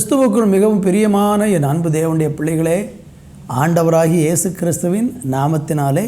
கிறிஸ்துவுக்குள் மிகவும் பிரியமான என் அன்பு தேவனுடைய பிள்ளைகளே ஆண்டவராகி இயேசு கிறிஸ்துவின் நாமத்தினாலே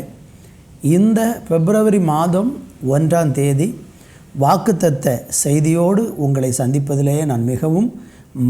இந்த பிப்ரவரி மாதம் ஒன்றாம் தேதி வாக்குத்தத்த செய்தியோடு உங்களை சந்திப்பதிலே நான் மிகவும்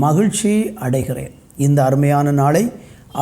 மகிழ்ச்சி அடைகிறேன். இந்த அருமையான நாளை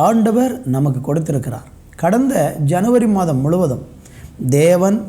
ஆண்டவர் நமக்கு கொடுத்திருக்கிறார். கடந்த ஜனவரி மாதம் முழுவதும் தேவன்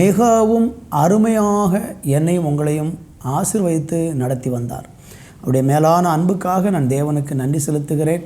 மிகவும் அருமையாக என்னையும் உங்களையும் ஆசிர்வதித்து நடத்தி வந்தார். அவருடைய மேலான அன்புக்காக நான் தேவனுக்கு நன்றி செலுத்துகிறேன்.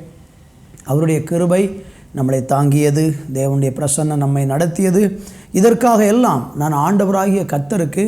அவருடைய கிருபை நம்மளை தாங்கியது தேவனுடைய பிரசன்னம் நம்மை நடத்தியது. இதற்காக எல்லாம் நான் ஆண்டவராகிய கத்தருக்கு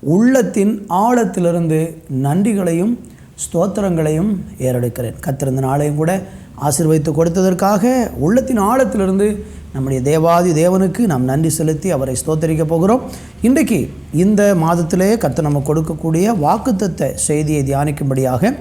உள்ளத்தின் ஆழத்திலிருந்து நன்றிகளையும் ஸ்தோத்திரங்களையும் ஏறெடுக்கிறேன். கத்திருந்த இந்த நாளையும் கூட ஆசிர்வதித்து கொடுத்ததற்காக உள்ளத்தின் ஆழத்திலிருந்து நம்முடைய தேவாதி தேவனுக்கு நாம் நன்றி செலுத்தி அவரை ஸ்தோத்தரிக்க போகிறோம். இன்றைக்கு இந்த மாதத்திலேயே கத்த நம்ம கொடுக்கக்கூடிய வாக்குத்தத்த செய்தியை தியானிக்கும்படியாக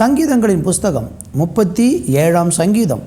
சங்கீதங்களின் புஸ்தகம் முப்பத்தி ஏழாம் சங்கீதம்.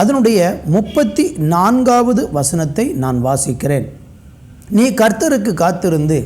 அதனுடைய முப்பத்தி நான்காவது வசனத்தை நான் வாசிக்கிறேன். நீ கர்த்தருக்கு காத்திருந்து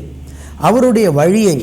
அவருடைய வழியை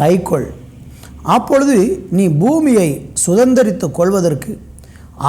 கைக்கொள். அப்பொழுது நீ பூமியை சுதந்தரித்து கொள்வதற்கு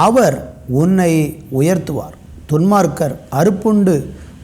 அவர் உன்னை உயர்த்துவார். துன்மார்க்கர் அறுப்புண்டு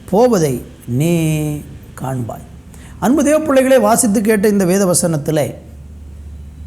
போவதை நீ காண்பாய். அன்பு தேவ பிள்ளைகளை வாசித்து கேட்ட இந்த வேத வசனத்தில்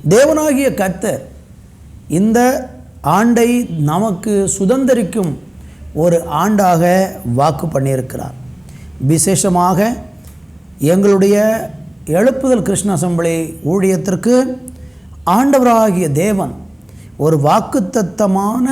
தேவனாகிய கர்த்தர் இந்த ஆண்டை நமக்கு சுதந்தரிக்கும் ஒரு ஆண்டாக வாக்கு பண்ணியிருக்கிறார். விசேஷமாக எங்களுடைய எழுப்புதல் கிருஷ்ண அசம்பிளி ஊழியத்திற்கு ஆண்டவராகிய தேவன் ஒரு வாக்குத்தத்தமான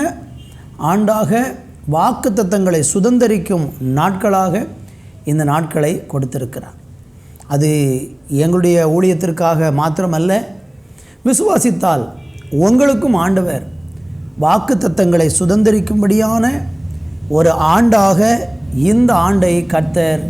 ஆண்டாக வாக்குத்தத்தங்களை சுதந்தரிக்கும் நாட்களாக இந்த நாட்களை கொடுத்திருக்கிறார். அது எங்களுடைய ஊழியத்திற்காக மாத்திரமல்ல விசுவாசித்தால் உங்களுக்கும் ஆண்டவர் வாக்கு தத்தங்களை சுதந்தரிக்கும்படியான ஒரு ஆண்டாக இந்த ஆண்டை கர்த்தர்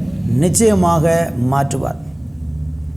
நிச்சயமாக மாற்றுவார்.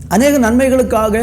அநேக நன்மைகளுக்காக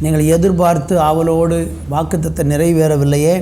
நீங்கள் எதிர்பார்த்து ஆவலோடு வாக்குத்தத்தை நிறைவேறவில்லையே.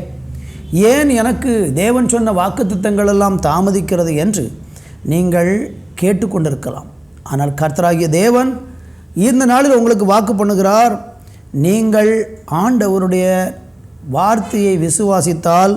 ஏன் எனக்கு தேவன் சொன்ன வாக்குத்தத்தங்கள் எல்லாம் தாமதிக்கிறது என்று நீங்கள் கேட்டுக்கொண்டிருக்கலாம். ஆனால் கர்த்தராகிய தேவன் இந்த நாளில் உங்களுக்கு வாக்கு பண்ணுகிறார். நீங்கள் ஆண்டவருடைய வார்த்தையை விசுவாசித்தால்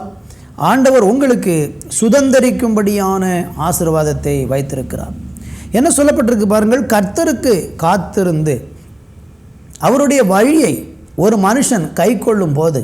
ஆண்டவர் உங்களுக்கு சுதந்தரிக்கும்படியான ஆசிர்வாதத்தை வைத்திருக்கிறார். என்ன சொல்லப்பட்டிருக்கு பாருங்கள் கர்த்தருக்கு காத்திருந்து அவருடைய வழியை ஒரு மனுஷன் கை கொள்ளும் போது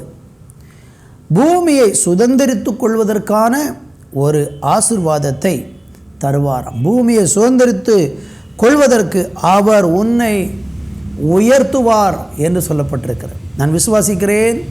பூமியை சுதந்திரித்து கொள்வதற்கான ஒரு ஆசிர்வாதத்தை தருவாராம். பூமியை சுதந்திரித்து கொள்வதற்கு அவர் உன்னை உயர்த்துவார் என்று சொல்லப்பட்டிருக்கிறது. நான் விசுவாசிக்கிறேன்.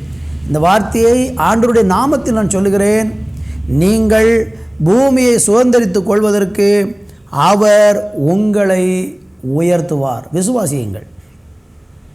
இந்த வார்த்தையை ஆண்டருடைய நாமத்தில் நான் சொல்லுகிறேன். நீங்கள் பூமியை சுதந்திரித்து கொள்வதற்கு அவர் உங்களை உயர்த்துவார். விசுவாசியுங்கள்.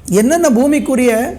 என்னென்ன பூமிக்குரிய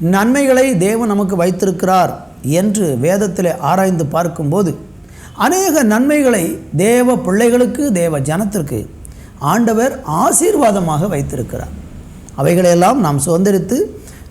நன்மைகளை தேவன் நமக்கு வைத்திருக்கிறார்? என்று வேதத்தில் ஆராய்ந்து பார்க்கும்போது அநேக நன்மைகளை தேவ பிள்ளைகளுக்கு தேவ ஜனத்திற்கு ஆண்டவர் ஆசீர்வாதமாக வைத்திருக்கிறார். அவைகளையெல்லாம் நாம் சுதந்திரித்து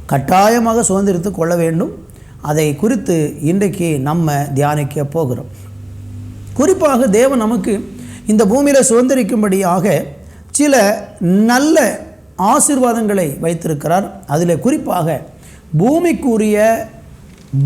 கட்டாயமாக சுதந்திரித்து கொள்ள வேண்டும். அதை குறித்து இன்றைக்கு நம்ம தியானிக்க போகிறோம். குறிப்பாக தேவன் நமக்கு இந்த பூமியில் சுதந்திரிக்கும்படியாக சில நல்ல ஆசீர்வாதங்களை வைத்திருக்கிறார். அதில் குறிப்பாக பூமிக்குரிய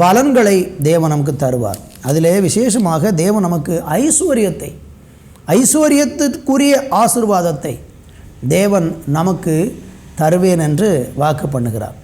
பலன்களை தேவன் நமக்கு தருவார். அதிலே விசேஷமாக தேவன் நமக்கு ஐஸ்வர்யத்தை ஐஸ்வர்யத்திற்குரிய ஆசிர்வாதத்தை தேவன் நமக்கு தருவேன் என்று வாக்கு பண்ணுகிறார்.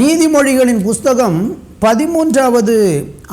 நீதிமொழிகளின் புஸ்தகம் பதிமூன்றாவது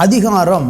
அதிகாரம்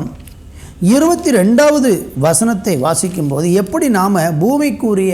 இருபத்தி ரெண்டாவது வசனத்தை வாசிக்கும்போது எப்படி நாம் பூமிக்குரிய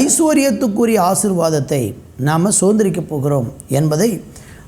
ஐஸ்வர்யத்துக்குரிய ஆசிர்வாதத்தை நாம் சுதந்திரிக்க போகிறோம் என்பதை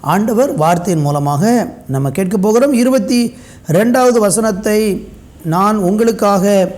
ஆண்டவர் வார்த்தையின் மூலமாக நம்ம கேட்க போகிறோம். இருபத்தி ரெண்டாவது வசனத்தை நான் உங்களுக்காக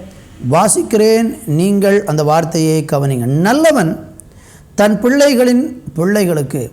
வாசிக்கிறேன். நீங்கள் அந்த வார்த்தையை கவனிங்க. நல்லவன் தன் பிள்ளைகளின் பிள்ளைகளுக்கு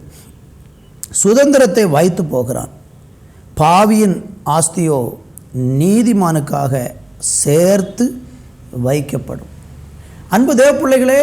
சுதந்திரத்தை வைத்து போகிறான். பாவியின் ஆஸ்தியோ நீதிமானுக்காக சேர்த்து வைக்கப்படும். அன்பு தேவ பிள்ளைகளே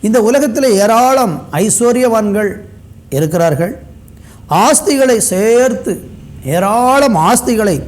இந்த உலகத்தில் ஏராளம் ஐஸ்வர்யவான்கள் இருக்கிறார்கள். ஆஸ்திகளை சேர்த்து ஏராளம் ஆஸ்திகளை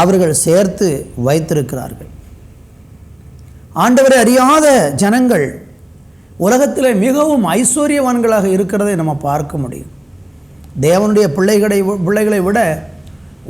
அவர்கள் சேர்த்து வைத்திருக்கிறார்கள். ஆண்டவரை அறியாத ஜனங்கள் உலகத்தில் மிகவும் ஐஸ்வர்யவான்களாக இருக்கிறதை நம்ம பார்க்க முடியும். தேவனுடைய பிள்ளைகளை பிள்ளைகளை விட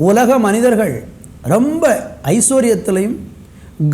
உலக மனிதர்கள் ரொம்ப ஐஸ்வர்யத்திலையும்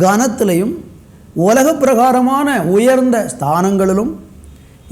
கனத்திலையும் உலக பிரகாரமான உயர்ந்த ஸ்தானங்களிலும்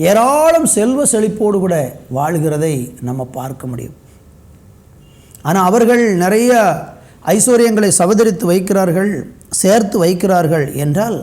ஏராளம் செல்வ செழிப்போடு கூட வாழ்கிறதை நம்ம பார்க்க முடியும். ஆனால் அவர்கள் நிறைய ஐஸ்வர்யங்களை சவதரித்து வைக்கிறார்கள் சேர்த்து வைக்கிறார்கள் என்றால்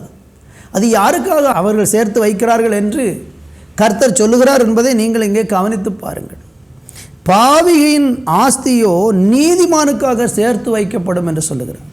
அது யாருக்காக அவர்கள் சேர்த்து வைக்கிறார்கள் என்று கர்த்தர் சொல்லுகிறார் என்பதை நீங்கள் இங்கே கவனித்து பாருங்கள். பாவியின் ஆஸ்தியோ நீதிமானுக்காக சேர்த்து வைக்கப்படும் என்று சொல்லுகிறார்.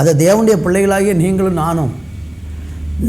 அதை தேவனுடைய பிள்ளைகளாகிய நீங்களும் நானும்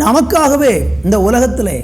நமக்காகவே இந்த உலகத்திலே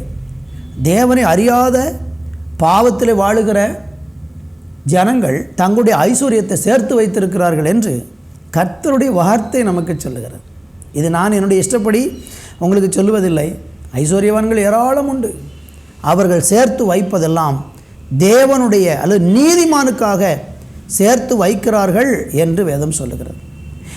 தேவனை அறியாத பாவத்தில் வாழுகிற ஜனங்கள் தங்களுடைய ஐஸ்வர்யத்தை சேர்த்து வைத்திருக்கிறார்கள் என்று கர்த்தருடைய வார்த்தை நமக்கு சொல்லுகிறது. இது நான் என்னுடைய இஷ்டப்படி உங்களுக்கு சொல்லுவதில்லை. ஐஸ்வர்யவான்கள் ஏராளம் உண்டு. அவர்கள் சேர்த்து வைப்பதெல்லாம் தேவனுடைய அல்லது நீதிமானுக்காக சேர்த்து வைக்கிறார்கள் என்று வேதம் சொல்லுகிறது.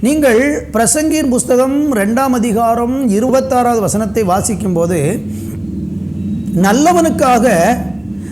நீங்கள் பிரசங்கியின் புஸ்தகம் ரெண்டாம் அதிகாரம் இருபத்தாறாவது வசனத்தை வாசிக்கும்போது நல்லவனுக்காக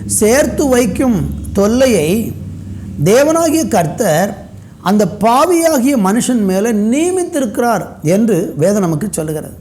சேர்த்து வைக்கும் தொல்லையை தேவனாகிய கர்த்தர் அந்த பாவியாகிய மனுஷன் மேலே நியமித்திருக்கிறார் என்று வேதம் நமக்கு சொல்லுகிறது.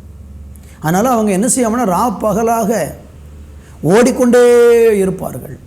அதனால் அவங்க என்ன செய்யாமல் ரா பகலாக ஓடிக்கொண்டே இருப்பார்கள்.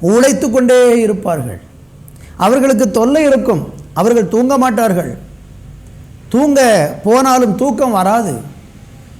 உழைத்து கொண்டே இருப்பார்கள். அவர்களுக்கு தொல்லை இருக்கும். அவர்கள் தூங்க மாட்டார்கள். தூங்க போனாலும் தூக்கம் வராது.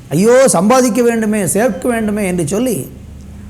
ஐயோ சம்பாதிக்க வேண்டுமே சேர்க்க வேண்டுமே என்று சொல்லி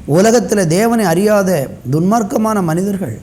உலகத்தில் தேவனை அறியாத துன்மார்க்கமான மனிதர்கள்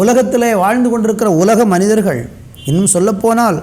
உலகத்தில் வாழ்ந்து கொண்டிருக்கிற உலக மனிதர்கள் இன்னும் சொல்லப்போனால்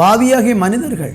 பாவியாகிய மனிதர்கள்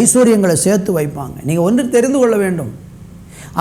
ஐஸ்வர்யங்களை சேர்த்து வைப்பாங்க. நீங்கள் ஒன்று தெரிந்து கொள்ள வேண்டும்.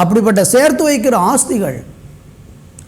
அப்படிப்பட்ட சேர்த்து வைக்கிற ஆஸ்திகள்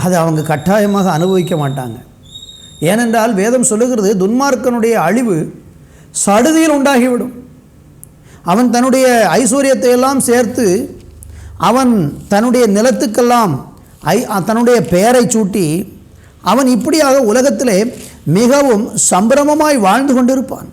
அதை அவங்க கட்டாயமாக அனுபவிக்க மாட்டாங்க. ஏனென்றால் வேதம் சொல்லுகிறது துன்மார்க்கனுடைய அழிவு சடுதியில் உண்டாகிவிடும். அவன் தன்னுடைய ஐஸ்வர்யத்தை எல்லாம் சேர்த்து அவன் தன்னுடைய நிலத்துக்கெல்லாம் ஐ தன்னுடைய பெயரை சூட்டி அவன் இப்படியாக உலகத்திலே மிகவும் சம்பிரமமாய் வாழ்ந்து கொண்டிருப்பான்.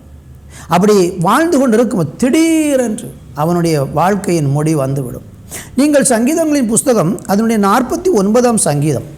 அப்படி வாழ்ந்து கொண்டிருக்கும் திடீரென்று அவனுடைய வாழ்க்கையின் முடி வந்துவிடும். நீங்கள் சங்கீதங்களின் புஸ்தகம் அதனுடைய நாற்பத்தி ஒன்பதாம் சங்கீதம்.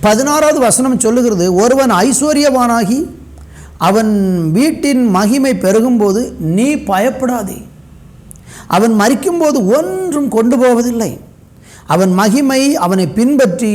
பதினாறாவது வசனம் சொல்லுகிறது ஒருவன் ஐஸ்வர்யவானாகி அவன் வீட்டின் மகிமை பெருகும்போது நீ பயப்படாதே. அவன் மறிக்கும்போது ஒன்றும் கொண்டு போவதில்லை. அவன் மகிமை அவனை பின்பற்றி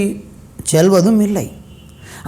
செல்வதும் இல்லை.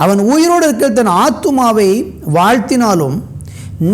அவன் உயிரோடு இருக்கிற தன் ஆத்துமாவை வாழ்த்தினாலும்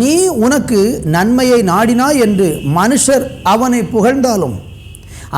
நீ உனக்கு நன்மையை நாடினாய் என்று மனுஷர் அவனை புகழ்ந்தாலும்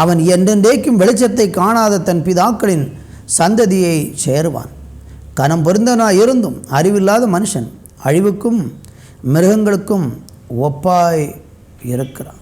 அவன் என்றென்றைக்கும் வெளிச்சத்தை காணாத தன் பிதாக்களின் சந்ததியை சேருவான். கனம் பொருந்தனாய் இருந்தும் அறிவில்லாத மனுஷன் அழிவுக்கும் மிருகங்களுக்கும் ஒப்பாய் இருக்கிறான்.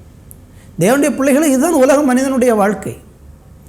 தேவனுடைய பிள்ளைகளை இதுதான் உலக மனிதனுடைய வாழ்க்கை.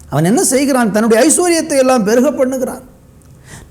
அவன் என்ன செய்கிறான்? தன்னுடைய ஐஸ்வர்யத்தை எல்லாம் பெருக பண்ணுகிறான்.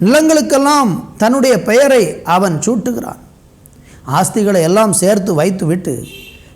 நிலங்களுக்கெல்லாம் தன்னுடைய பெயரை அவன் சூட்டுகிறான். ஆஸ்திகளை எல்லாம் சேர்த்து வைத்து விட்டு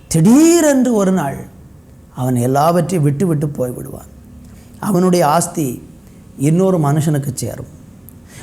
திடீரென்று ஒரு நாள் அவன் எல்லாவற்றையும் விட்டு விட்டு போய்விடுவான். அவனுடைய ஆஸ்தி இன்னொரு மனுஷனுக்கு சேரும்.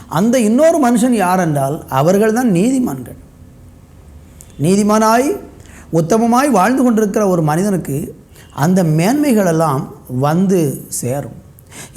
அந்த இன்னொரு மனுஷன் யார் என்றால் அவர்கள்தான் நீதிமான்கள். நீதிமானாய் உத்தமமாய் வாழ்ந்து கொண்டிருக்கிற ஒரு மனிதனுக்கு அந்த மேன்மைகளெல்லாம் வந்து சேரும்.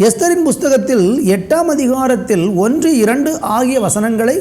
எஸ்தரின் புஸ்தகத்தில் எட்டாம் அதிகாரத்தில் ஒன்று இரண்டு ஆகிய வசனங்களை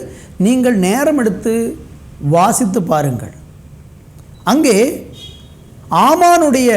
நீங்கள் நேரம் எடுத்து வாசித்து பாருங்கள். அங்கே ஆமானுடைய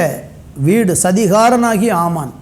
வீடு சதிகாரனாகிய ஆமான்.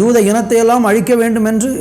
யூத இனத்தையெல்லாம் அழிக்க வேண்டும் என்று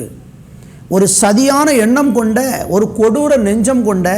ஒரு சதியான எண்ணம் கொண்ட ஒரு கொடூர நெஞ்சம் கொண்ட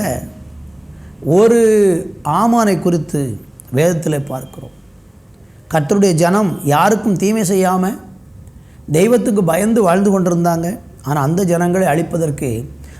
ஒரு ஆமானை குறித்து வேதத்தில் பார்க்கிறோம். கர்த்தருடைய ஜனம் யாருக்கும் தீமை செய்யாமல் தெய்வத்துக்கு பயந்து வாழ்ந்து கொண்டிருந்தாங்க. ஆனால் அந்த ஜனங்களை அழிப்பதற்கு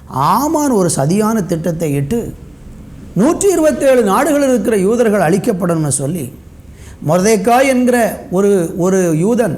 ஆமான் ஒரு சதியான திட்டத்தை இட்டு நூற்றி இருபத்தேழு நாடுகளில் இருக்கிற யூதர்கள் அழிக்கப்படணும்னு சொல்லி மொர்தேக்காய் என்கிற ஒரு ஒரு யூதன்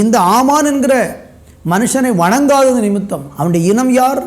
இந்த ஆமான் என்கிற மனுஷனை வணங்காதது நிமித்தம் அவனுடைய இனம் யார்?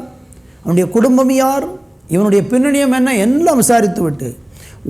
அவனுடைய குடும்பம் யார்? இவனுடைய பின்னணியம் என்ன? எல்லாம் விசாரித்து விட்டு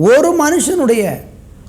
ஒரு மனுஷனுடைய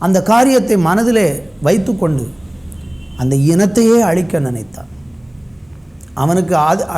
அந்த காரியத்தை மனதிலே வைத்துக்கொண்டு அந்த இனத்தையே அழிக்க நினைத்தான் அவனுக்கு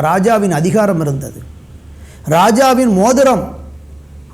ராஜாவின் அதிகாரம் இருந்தது. ராஜாவின் மோதிரம்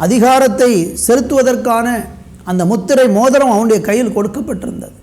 அதிகாரத்தை செலுத்துவதற்கான அந்த முத்திரை மோதிரம் அவனுடைய கையில் கொடுக்கப்பட்டிருந்தது.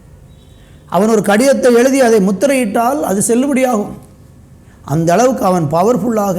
அவன் ஒரு கடிதத்தை எழுதி அதை முத்திரையிட்டால் அது செல்லுபடியாகும். அந்த அளவுக்கு அவன் பவர்ஃபுல்லாக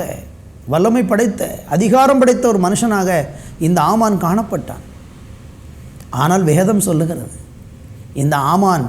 வல்லமை படைத்த அதிகாரம் படைத்த ஒரு மனுஷனாக இந்த ஆமான் காணப்பட்டான். ஆனால் வேதம் சொல்லுகிறது. இந்த ஆமான்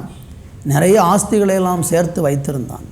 நிறைய ஆஸ்திகளை எல்லாம் சேர்த்து வைத்திருந்தான்.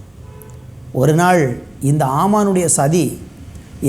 ஒரு நாள் இந்த ஆமானுடைய சதி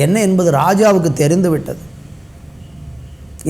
என்ன என்பது ராஜாவுக்கு தெரிந்துவிட்டது.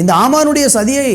இந்த ஆமானுடைய சதியை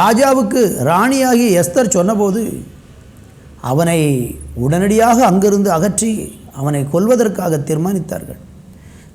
ராஜாவுக்கு ராணியாகி எஸ்தர் சொன்னபோது அவனை உடனடியாக அங்கிருந்து அகற்றி அவனை கொல்வதற்காக தீர்மானித்தார்கள்.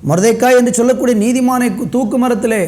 மொர்தேக்காய் என்று சொல்லக்கூடிய நீதிமானை தூக்கு மரத்திலே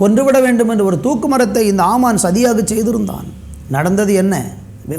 கொன்றுவிட வேண்டும் என்று ஒரு தூக்கு மரத்தை இந்த ஆமான் சதியாக செய்திருந்தான். நடந்தது என்ன?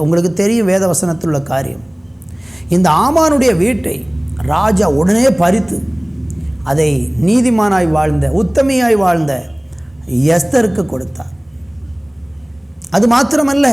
உங்களுக்கு தெரியும் வேத வசனத்தில் உள்ள காரியம். இந்த ஆமானுடைய வீட்டை ராஜா உடனே பறித்து அதை நீதிமானாய் வாழ்ந்த உத்தமியாய் வாழ்ந்த எஸ்தருக்கு கொடுத்தார். அது மாத்திரமல்ல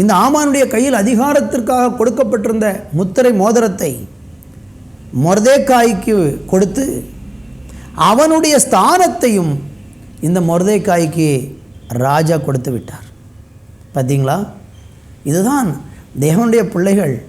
இந்த ஆமானுடைய கையில் அதிகாரத்திற்காக கொடுக்கப்பட்டிருந்த முத்திரை மோதிரத்தை மொர்தேக்காய்க்கு கொடுத்து அவனுடைய ஸ்தானத்தையும் இந்த முருதைக்காய்க்கு ராஜா கொடுத்து விட்டார். பார்த்தீங்களா இதுதான் தேவனுடைய பிள்ளைகள்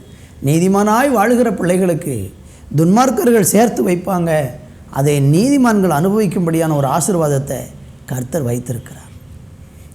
நீதிமானாய் வாழுகிற பிள்ளைகளுக்கு துன்மார்க்கர்கள் சேர்த்து வைப்பாங்க. அதை நீதிமான்கள் அனுபவிக்கும்படியான ஒரு ஆசீர்வாதத்தை கர்த்தர் வைத்திருக்கிறார்.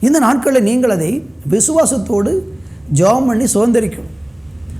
இந்த நாட்களில் நீங்கள் அதை விசுவாசத்தோடு ஜெபம் பண்ணி சுதந்திரிக்கணும்.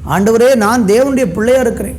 ஆண்டவரே நான் தேவனுடைய பிள்ளையாக இருக்கிறேன்.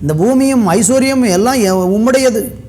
இந்த பூமியும் ஐஸ்வர்யமும் எல்லாம் எ- உம்முடையது.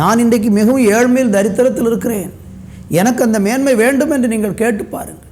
நான் இன்றைக்கு மிகவும் ஏழ்மையில் தரித்திரத்தில் இருக்கிறேன். எனக்கு அந்த மேன்மை வேண்டும் என்று நீங்கள் கேட்டு பாருங்கள்.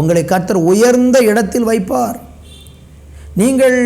உங்களை கர்த்தர் உயர்ந்த இடத்தில் வைப்பார். நீங்கள்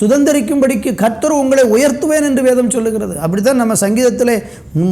சுதந்திரிக்கும்படிக்கு கர்த்தர் உங்களை உயர்த்துவேன் என்று வேதம் சொல்லுகிறது. அப்படித்தான் நம்ம சங்கீதத்தில்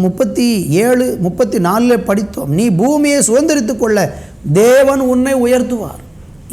முப்பத்தி ஏழு முப்பத்தி நாலில் படித்தோம். நீ பூமியை சுதந்திரித்து கொள்ள தேவன் உன்னை உயர்த்துவார்.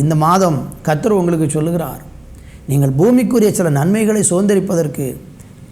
இந்த மாதம் கர்த்தர் உங்களுக்கு சொல்லுகிறார். நீங்கள் பூமிக்குரிய சில நன்மைகளை சுதந்திரிப்பதற்கு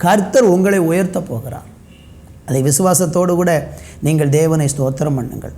கர்த்தர் உங்களை உயர்த்தப் போகிறார். அதை விசுவாசத்தோடு கூட நீங்கள் தேவனை ஸ்தோத்திரம் பண்ணுங்கள்.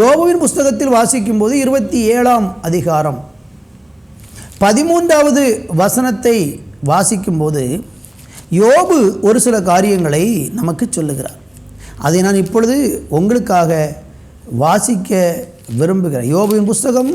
யோபுவின் புஸ்தகத்தில் வாசிக்கும்போது இருபத்தி ஏழாம் அதிகாரம் பதிமூன்றாவது வசனத்தை வாசிக்கும்போது யோபு ஒரு சில காரியங்களை நமக்கு சொல்லுகிறார். அதை நான் இப்பொழுது உங்களுக்காக வாசிக்க விரும்புகிறேன். யோபுவின் புஸ்தகம்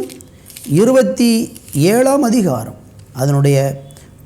இருபத்தி ஏழாம் அதிகாரம். அதனுடைய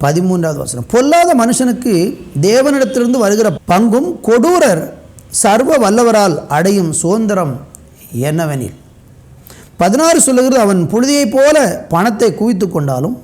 பதிமூன்றாவது வசனம். பொல்லாத மனுஷனுக்கு தேவனிடத்திலிருந்து வருகிற பங்கும் கொடூரர் சர்வ வல்லவரால் அடையும் சுதந்திரம் என்னவெனில்? பதினாறு சொல்லுகிறது அவன் புழுதியைப் போல பணத்தை குவித்து கொண்டாலும்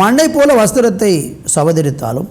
மண்ணைப் போல வஸ்திரத்தை சவதரித்தாலும்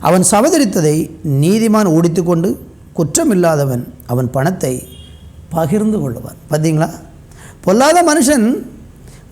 அவன் சவதரித்ததை நீதிமான் உடித்துக்கொண்டு குற்றமில்லாதவன் அவன் பணத்தை பகிர்ந்து கொள்வான் பார்த்தீங்களா? பொல்லாத மனுஷன்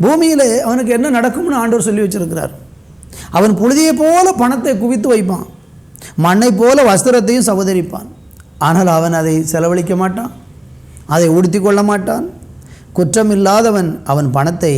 பூமியில் அவனுக்கு என்ன நடக்கும்னு ஆண்டவர் சொல்லி வச்சிருக்கிறார். அவன் புழுதியைப் போல பணத்தை குவித்து வைப்பான். மண்ணைப் போல வஸ்திரத்தையும் சகோதரிப்பான் ஆனால் அவன் அதை செலவழிக்க மாட்டான். அதை உடுத்தி கொள்ள மாட்டான். குற்றமில்லாதவன் அவன் பணத்தை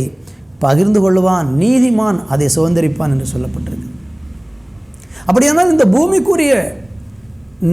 பகிர்ந்து கொள்ளுவான். நீதிமான் அதை சுதந்திரிப்பான் என்று சொல்லப்பட்டிருக்கு. அப்படியானால் இந்த பூமிக்குரிய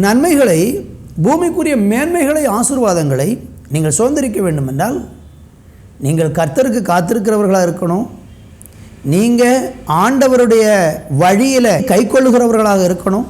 நன்மைகளை பூமிக்குரிய மேன்மைகளை ஆசீர்வாதங்களை நீங்கள் சுதந்திரிக்க வேண்டுமென்றால் நீங்கள் கர்த்தருக்கு காத்திருக்கிறவர்களாக இருக்கணும். நீங்கள் ஆண்டவருடைய வழியில் கைக்கொள்ளுகிறவர்களாக இருக்கணும்.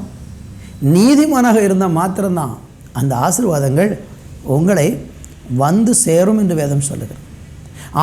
நீதிமானாக இருந்தால் மாத்திரம்தான். அந்த ஆசீர்வாதங்கள் உங்களை வந்து சேரும் என்று வேதம் சொல்லுகிறது.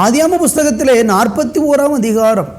ஆதியாம புஸ்தகத்திலே நாற்பத்தி ஓராம் அதிகாரம்.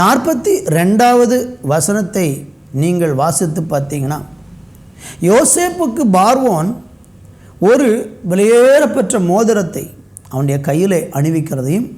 நாற்பத்தி ரெண்டாவது வசனத்தை நீங்கள் வாசித்து பார்த்தீங்கன்னா யோசேப்புக்கு பார்வோன் ஒரு வெளியேறப்பெற்ற மோதிரத்தை அவனுடைய கையிலே அணிவிக்கிறதையும்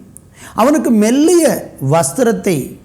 அவனுக்கு மெல்லிய வஸ்திரத்தை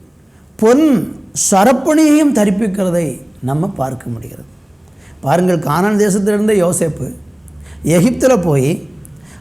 பொன் சரப்பணியையும் தரிப்பிக்கிறதை நம்ம பார்க்க முடிகிறது. பாருங்கள் கானான் தேசத்திலிருந்த யோசேப்பு எகிப்தில் போய்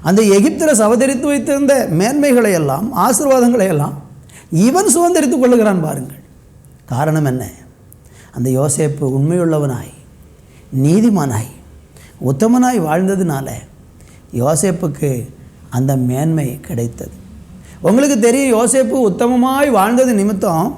அந்த எகிப்தில் சவதரித்து வைத்திருந்த மேன்மைகளை எல்லாம் ஆசீர்வாதங்களை எல்லாம் இவன் சுதந்திரித்து கொள்ளுகிறான் பாருங்கள். காரணம் என்ன? அந்த யோசேப்பு உண்மையுள்ளவனாய் நீதிமானாய் உத்தமனாய் வாழ்ந்ததுனால யோசேப்புக்கு அந்த மேன்மை கிடைத்தது. உங்களுக்கு தெரியும் யோசேப்பு உத்தமமாய் வாழ்ந்தது நிமித்தம்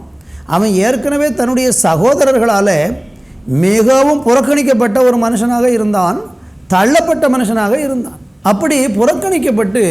அவன் ஏற்கனவே தன்னுடைய சகோதரர்களால் மிகவும் புறக்கணிக்கப்பட்ட ஒரு மனுஷனாக இருந்தான் தள்ளப்பட்ட மனுஷனாக இருந்தான். அப்படி புறக்கணிக்கப்பட்டு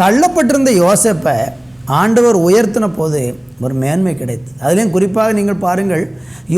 தள்ளப்பட்டிருந்த யோசேப்பை ஆண்டவர் உயர்த்தின போது ஒரு மேன்மை கிடைத்தது. அதுலேயும் குறிப்பாக நீங்கள் பாருங்கள்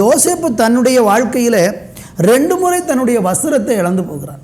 யோசேப்பு தன்னுடைய வாழ்க்கையில் ரெண்டு முறை தன்னுடைய வஸ்திரத்தை இழந்து போகிறான்.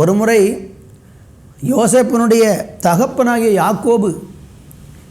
ஒரு முறை யோசேப்பனுடைய தகப்பனாகிய யாக்கோபு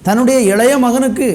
தன்னுடைய இளைய மகனுக்கு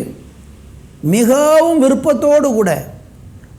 மிகவும் விருப்பத்தோடு கூட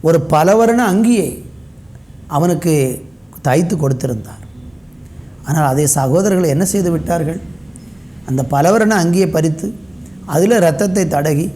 ஒரு பலவரண அங்கியை அவனுக்கு தைத்து கொடுத்திருந்தார். ஆனால் அதே சகோதரர்கள் என்ன செய்து விட்டார்கள்? அந்த பலவரண அங்கியை பறித்து அதில் இரத்தத்தை தடகி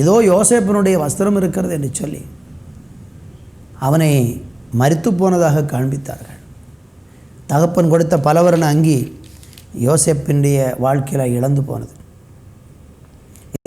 இதோ யோசேப்பனுடைய வஸ்திரம் இருக்கிறது என்று சொல்லி அவனை மறித்து போனதாக காண்பித்தார்கள். தகப்பன் கொடுத்த பலவரண அங்கி யோசேப்பினுடைய வாழ்க்கையில் இழந்து போனது.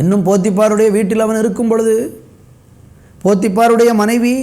இன்னும் போத்திப்பாருடைய வீட்டில் அவன் இருக்கும் பொழுது போத்திப்பாருடைய மனைவி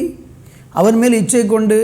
அவன் மேல் இச்சை கொண்டு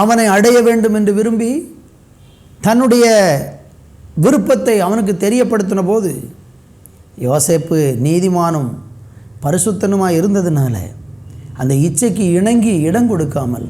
அவனை அடைய வேண்டும் என்று விரும்பி தன்னுடைய விருப்பத்தை அவனுக்கு தெரியப்படுத்தின போது யோசேப்பு நீதிமானும் பரிசுத்தனுமாக இருந்ததுனால அந்த இச்சைக்கு இணங்கி இடம் கொடுக்காமல்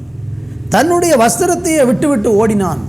தன்னுடைய வஸ்திரத்தையே விட்டுவிட்டு ஓடினான்.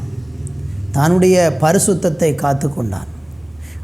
தன்னுடைய பரிசுத்தத்தை காத்து கொண்டான்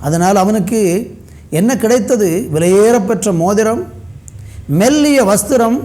அதனால் அவனுக்கு என்ன கிடைத்தது? விலையேறப்பெற்ற மோதிரம் மெல்லிய வஸ்திரம்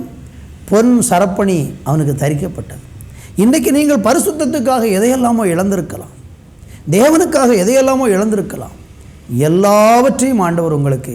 பொன் சரப்பணி அவனுக்கு தரிக்கப்பட்டது. இன்றைக்கு நீங்கள் பரிசுத்தத்துக்காக எதையெல்லாமோ இழந்திருக்கலாம். தேவனுக்காக எதையெல்லாமோ இழந்திருக்கலாம். எல்லாவற்றையும் ஆண்டவர் உங்களுக்கு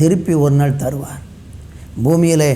திருப்பி ஒரு நாள் தருவார். பூமியிலே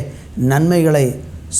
நன்மைகளை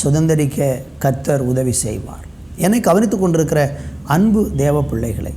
சுதந்திரிக்க கத்தர் உதவி செய்வார். என்னை கவனித்து கொண்டிருக்கிற அன்பு தேவ பிள்ளைகளை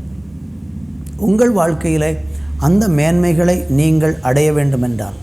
உங்கள் வாழ்க்கையிலே அந்த மேன்மைகளை நீங்கள் அடைய வேண்டுமென்றால்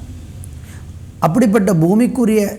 அப்படிப்பட்ட பூமிக்குரிய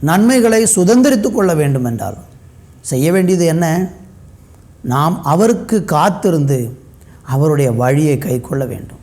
நன்மைகளை சுதந்திரித்து கொள்ள வேண்டுமென்றால் செய்ய வேண்டியது என்ன? நாம் அவருக்கு காத்திருந்து அவருடைய வழியை கைக்கொள்ள வேண்டும்.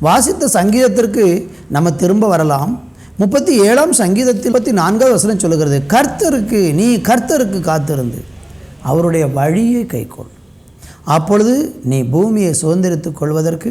வாசித்த சங்கீதத்திற்கு நம்ம திரும்ப வரலாம். முப்பத்தி ஏழாம் சங்கீதத்தில் பற்றி நான்காவது வசனம் சொல்லுகிறது கர்த்தருக்கு நீ கர்த்தருக்கு காத்திருந்து அவருடைய வழியை கைக்கொள். அப்பொழுது நீ பூமியை சுதந்திரித்துக் கொள்வதற்கு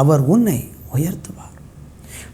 அவர் உன்னை உயர்த்துவார்.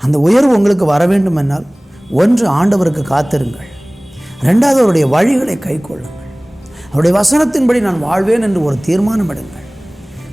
அந்த உயர்வு உங்களுக்கு வர வேண்டுமென்றால் ஒன்று ஆண்டவருக்கு காத்திருங்கள். ரெண்டாவது அவருடைய வழிகளை கைக்கொள்ளுங்கள். அவருடைய வசனத்தின்படி நான் வாழ்வேன் என்று ஒரு தீர்மானம் எடுங்கள்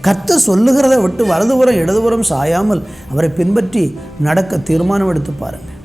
கத்த சொல்லுகிறதை விட்டு வலதுபுறம் இடதுபுறம் சாயாமல் அவரை பின்பற்றி நடக்க தீர்மானம் எடுத்து பாருங்கள்.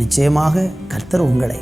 நிச்சயமாக கர்த்தர் உங்களை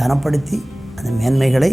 கனப்படுத்தி அந்த மேன்மைகளை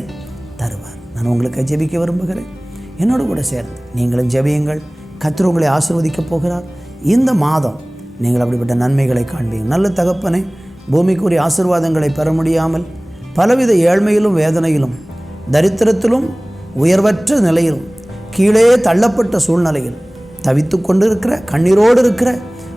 தருவார். நான் உங்களுக்கு ஜெபிக்க விரும்புகிறேன். என்னோடு கூட சேர்ந்து நீங்களும் ஜெபியுங்கள். கத்திர உங்களை ஆசிர்வதிக்கப் போகிறார். இந்த மாதம் நீங்கள் அப்படிப்பட்ட நன்மைகளை காண்பீங்க. நல்ல தகப்பனை பூமிக்குரிய ஆசிர்வாதங்களை பெற முடியாமல் பலவித ஏழ்மையிலும் வேதனையிலும் தரித்திரத்திலும் உயர்வற்ற நிலையிலும் கீழே தள்ளப்பட்ட சூழ்நிலையில் தவித்து கொண்டு இருக்கிற கண்ணீரோடு இருக்கிற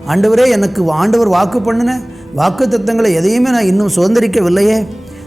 ஆண்டவரே எனக்கு ஆண்டவர் வாக்கு பண்ணின வாக்கு தத்தங்களை எதையுமே நான் இன்னும் சுதந்திரிக்கவில்லையே.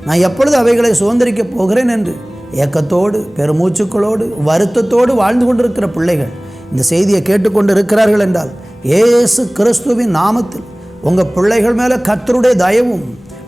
நான் எப்பொழுது அவைகளை சுதந்திரிக்கப் போகிறேன் என்று ஏக்கத்தோடு பெருமூச்சுக்களோடு வருத்தத்தோடு வாழ்ந்து கொண்டிருக்கிற பிள்ளைகள் இந்த செய்தியை கேட்டுக்கொண்டு இருக்கிறார்கள் என்றால் ஏசு கிறிஸ்துவின் நாமத்தில் உங்கள் பிள்ளைகள் மேலே கத்தருடைய தயவும்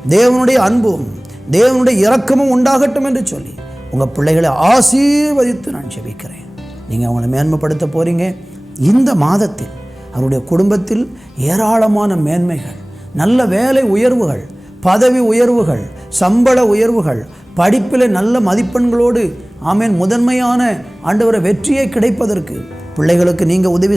தேவனுடைய அன்பும் தேவனுடைய இரக்கமும் உண்டாகட்டும் என்று சொல்லி உங்கள் பிள்ளைகளை ஆசீர்வதித்து நான் ஜெபிக்கிறேன். நீங்கள் அவங்கள மேன்மைப்படுத்த போகிறீங்க இந்த மாதத்தில் அவருடைய குடும்பத்தில் ஏராளமான மேன்மைகள் நல்ல வேலை உயர்வுகள் பதவி உயர்வுகள் சம்பள உயர்வுகள் படிப்பில் நல்ல மதிப்பெண்களோடு ஆமேன் முதன்மையான ஆண்டவரை வெற்றியை கிடைப்பதற்கு. பிள்ளைகளுக்கு நீங்கள் உதவி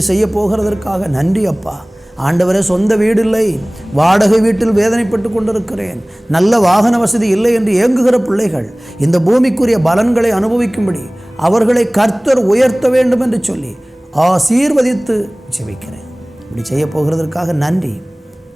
செய்ய போகிறதற்காக நன்றி அப்பா. ஆண்டவரே சொந்த வீடு இல்லை வாடகை வீட்டில் வேதனைப்பட்டு கொண்டிருக்கிறேன். நல்ல வாகன வசதி இல்லை என்று ஏங்குகிற பிள்ளைகள் இந்த பூமிக்குரிய பலன்களை அனுபவிக்கும்படி அவர்களை கர்த்தர் உயர்த்த வேண்டும் என்று சொல்லி ஆசீர்வதித்து ஜெபிக்கிறேன். இப்படி செய்ய போகிறதற்காக நன்றி.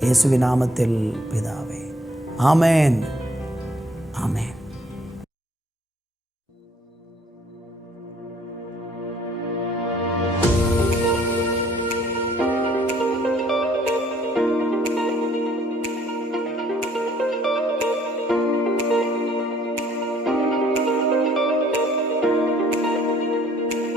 இயேசுவி நாமத்தில் பிதாவே. ஆமேன். ஆமேன்.